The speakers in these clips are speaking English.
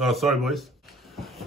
Oh, sorry, boys.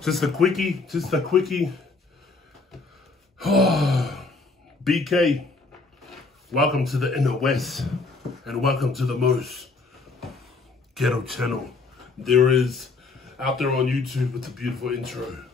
Just a quickie, just a quickie. BK, welcome to the Inner West and welcome to the most ghetto channel there is out there on YouTube with the beautiful intro.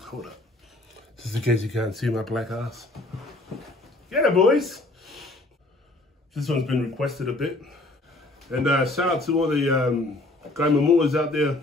Hold up. Just in case you can't see my black ass. Get it, boys. This one's been requested a bit. And uh, shout out to all the um, guy mamuas out there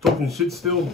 talking shit still.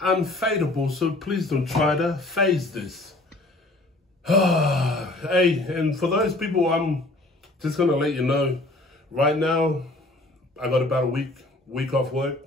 I'm fadeable, so please don't try to phase this. hey, and for those people, I'm just gonna let you know, right now, I got about a week, week off work.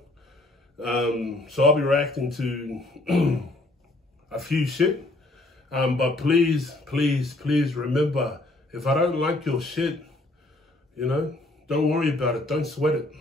Um, so I'll be reacting to a few shit. Um, but please, please, please remember, if I don't like your shit, you know, don't worry about it. Don't sweat it.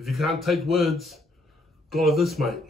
If you can't take words, go like this, mate.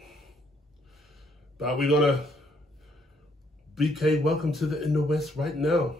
But we're gonna BK, welcome to the Inner West right now.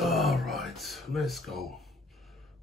All right, let's go.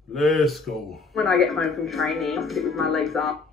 Let's go. When I get home from training, I sit with my legs up.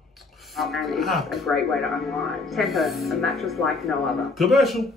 Um, and it's Fuck. a great way to unwind. Tempur, a mattress like no other. Commercial.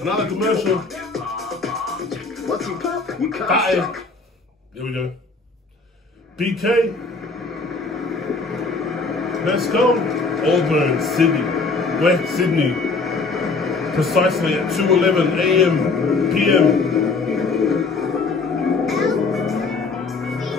Another commercial. Once you pop, you can't Bye. stop. Here we go. BK. Let's go. Auburn, Sydney. West Sydney. Precisely at 2.11 a.m. p.m.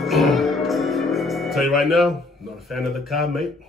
Tell you right now, not a fan of the car, mate.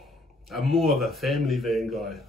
I'm more of a family van guy.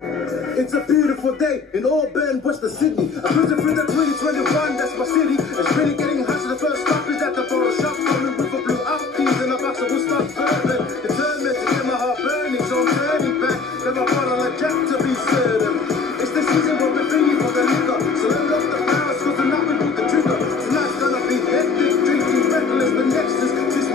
It's a beautiful day in Auburn, Western Sydney. I'm through the 2021, that's my city.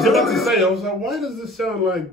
Was about to say, I was like, why does this sound like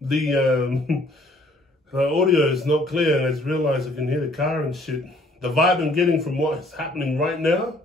the um, the audio is not clear? And I just realized I can hear the car and shit. The vibe I'm getting from what's happening right now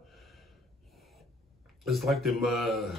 it's like them, uh,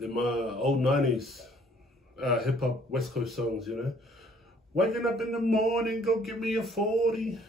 them uh, old 90s uh, hip hop West Coast songs, you know? Waking up in the morning, go give me a 40.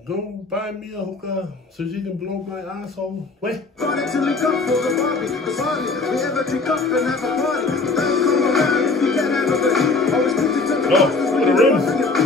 Go buy me a hookah so she can blow my asshole. Wait. Party till we come for the Barbie, cause hardly we ever drink up and have a party. Don't come around if you get out of the heat. Always put it to the Oh, look at the rims.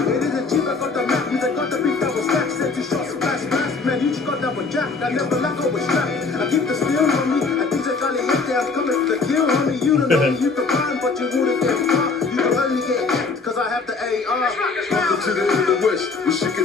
It is a jeep, I got the map, you got the beat that was stacked. Set two shots, splash, splash, man, you just got that one jack. I never lack, always strapped. I keep the steel on me, I think that caliente, I'm coming to kill, homie. You don't know you can rhyme, but you wouldn't get far. You can only get act, cause I have the AR. Welcome to the inner west. We shit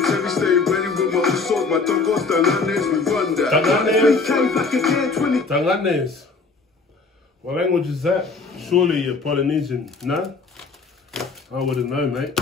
my own sword. My dog goes down our names, we run that. Tanganes. Came back again, 20 Tanganes. What language is that? Surely you're Polynesian, no? I wouldn't know, mate.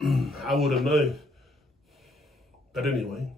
I wouldn't know. But anyway.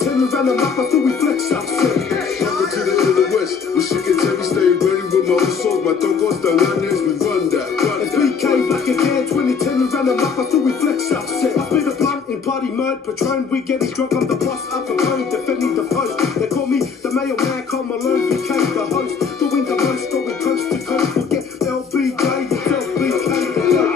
Turn around the map after we flex out, Welcome to the inner west. We shit and Terry stay ready with my own sword. My dog goes down our we run that. Run As that. we came back again, 2010 around the map after we flex out set. Up in the blunt in party mode, Patron, we getting drunk on the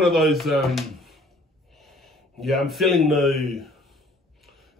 one of those, um, yeah, I'm feeling no, you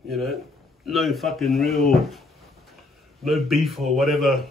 know, no fucking real, no beef or whatever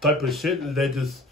type of shit. They're just,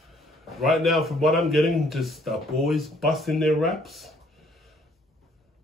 right now, from what I'm getting, just the boys busting their raps,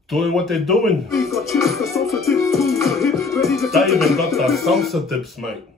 doing what they're doing. We got chips, the salsa dip, tools on hip, ready to They even got the salsa dips, mate.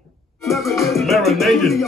Marinated.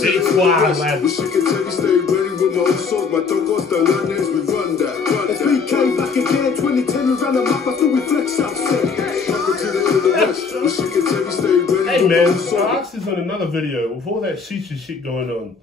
Wild, man. We shit and Terry stay with my sword. My we run that. Run that. came back again, 2010 around the map after we flex out set. Welcome to the inner west. We my man, I asked this on another video with all that shisha shit going on.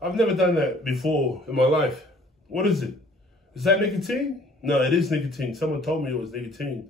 I've never done that before in my life. What is it? Is that nicotine? No, it is nicotine. Someone told me it was nicotine.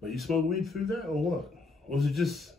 But you smoke weed through that or what? Was it just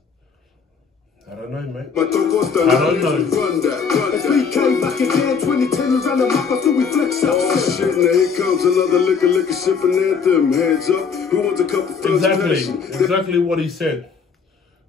I don't know, mate. My dog goes down, I don't know. run that, run As that. we came back again, 2010, we ran the map, I still we flex out. Oh shit, now here comes another liquor, liquor sipping anthem. Hands up, who wants a couple thugs Exactly. passion? Exactly what he said.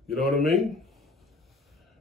You know what I mean?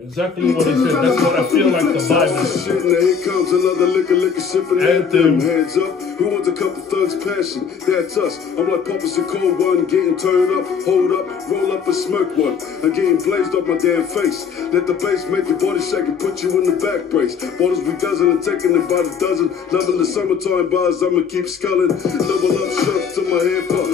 Exactly what he said. That's what I feel like the vibe is. Shit, here comes another liquor, liquor sipping Anthem. Hands up, who wants a couple thugs passion? That's us. I'm like Papa's and cold one, getting turned up, hold up, roll up and smoke one. I'm getting blazed off my damn face. Let the bass make your body shake and put you in the back brace. Bottles we dozen and taking it by the dozen. Loving the summertime bars, I'ma keep sculling. Double up shots to my hand pop.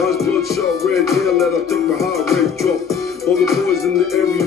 Eyes bloodshot, red hair, let I think my heart rate drop. All the boys in the area pissed. Whether we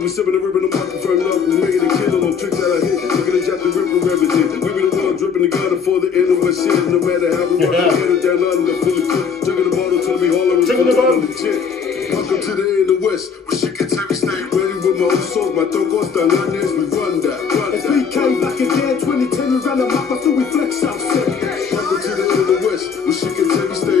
sipping a rib in the microphone up, we making a kill on tricks that I hit. Look at the Jack the Ripper everything. We be the one dripping the garden for the end of our shit. No matter how we rock, Yeah. we get it down under full of. Drinking the bottle till we and Drinking the bottle. Welcome to the Inner West. Where shit gets heavy, stay ready with my own sauce. My dog goes down on this, we run that, run that. came back again, 2010, we ran the map, I still we flex out. Welcome to the end of the West. Where shit gets heavy, stay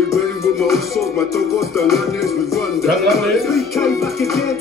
ready with my own sauce. My dog goes down on this, we run That that. one As we came back again,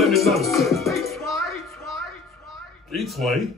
let me know. out. Each way.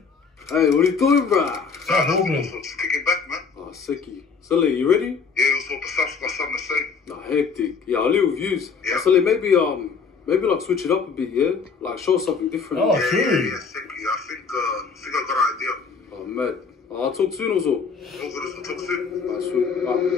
Hey, what are you doing, bruh? South Auckland. Just kicking back, man. Oh, sicky. Sully, you ready? Yeah, it was what the stuff's got something to say. Nah, hectic. Yeah, a little views. Yeah. Sully, maybe um, maybe like switch it up a bit, yeah? Like show something different. Oh, Yeah, yeah, true. yeah, sickly. I think, uh, think I got an idea. Oh, mad. I'll talk soon also. Go for this talk soon. Alright, sweet. Alright.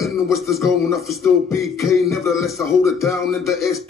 The Inner West is going off for still BK. Nevertheless, I hold it down in the S.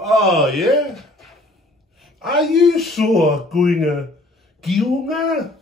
Oh, yeah. Are you sure going to Giunga?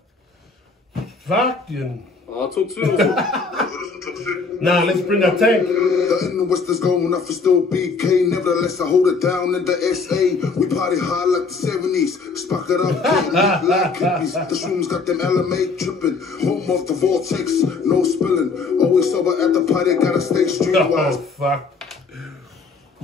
Fucking. I'll talk soon also. Go for this and talk soon. Nah, let's bring a tank. The Inner West is going off for still BK. Nevertheless, I hold it down in the SA. We party hard like the 70s. Spark it up, like hippies. The shrooms got them LMA tripping. Home of the vortex, no spilling. Always sober at the party, gotta stay streetwise. Oh, fuck.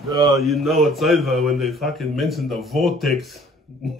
Oh, you know it's over when they fucking mention the vortex. but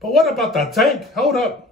what about the tank? Hold up.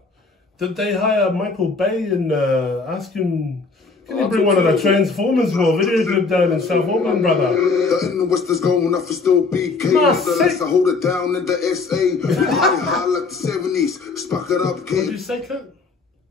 Did they hire Michael Bay and uh, ask him, can you bring one of the Transformers for a video clip down in South Auckland, brother? The Inner West is going off for still BK. Nah, Nevertheless. I hold it down in the SA. We hard like the 70s. Spark it up, kid. What you say, cunt?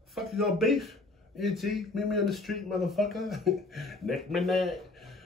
Fuck, you got beef? G, meet me on the street, motherfucker. neck me neck.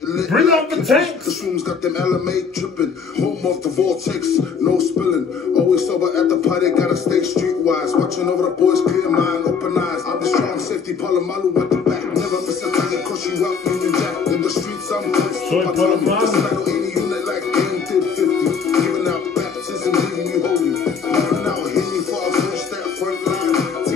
Bring out the hippies. tanks. The shrooms got them LMA tripping. Home of the vortex, no spilling. Always sober at the party, gotta stay streetwise. Watching over the boys, clear mind, open eyes. I'm the strong safety, Polamalu at the back. Never miss a target, cause you out, Union Jack. In the streets, I'm close Soy to my tongue. Polamalu.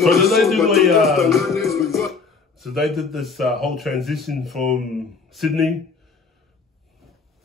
So did they do my a, dog um, the landings, we run. So they did this uh, whole transition from Sydney,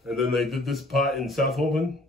and then they did this part in South Auckland,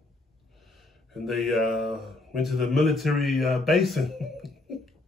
and they uh, went to the military uh, basin.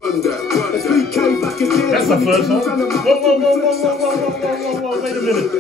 Run that, run As we that. came back again, That's the first one. ran the map, Whoa, whoa, whoa, whoa, whoa, whoa, whoa, whoa, whoa, wait a minute.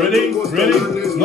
Ready Ready? off the Ready? landings,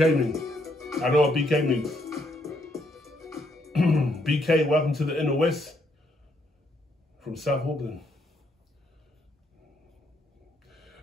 BK? I know what BK means. BK, welcome to the inner west from South Auckland.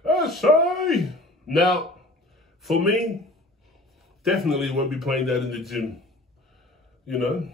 Oh, sorry. Now, for me, definitely won't be playing that in the gym. You know?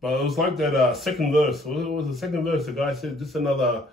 But it was like that uh, second verse. What was the second verse? The guy said, just another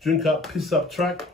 drink up, piss up track,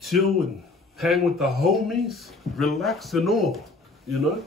chill and hang with the homies, relax and all, you know.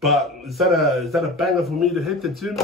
But is that a is that a banger for me to hit the gym?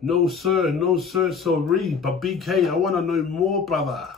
No sir, no sir, sorry. But BK, I want to know more, brother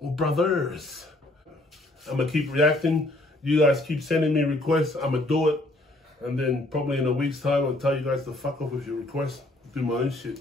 or brothers. I'm gonna keep reacting. You guys keep sending me requests. I'm gonna do it, and then probably in a week's time, I'll tell you guys to fuck off with your requests. Do my own shit.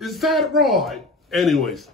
Is that right? Anyways,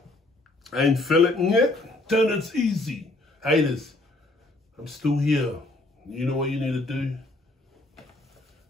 I ain't feeling it. Then it's easy. Haters, I'm still here. You know what you need to do?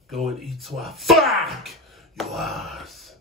Go and eat to swat. Fuck your ass.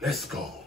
Let's go.